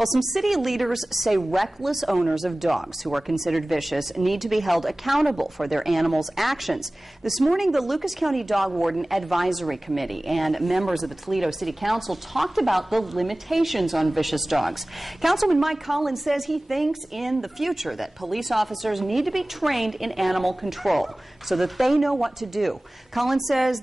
Well, some city leaders say reckless owners of dogs who are considered vicious need to be held accountable for their animals' actions. This morning, the Lucas County Dog Warden Advisory Committee and members of the Toledo City Council talked about the limitations on vicious dogs. Councilman Mike Collins says he thinks in the future that police officers need to be trained in animal control so that they know what to do. Collins says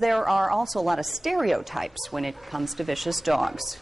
there are also a lot of stereotypes when it comes to vicious dogs.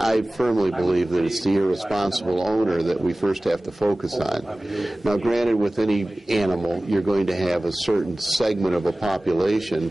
I firmly believe that it's the irresponsible owner that we first have to focus on. Now, granted, with any animal, you're going to have a certain segment of a population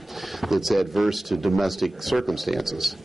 that's adverse to domestic circumstances.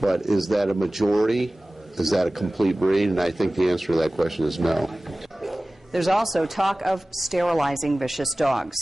But is that a majority? Is that a complete breed? And I think the answer to that question is no. There's also talk of sterilizing vicious dogs.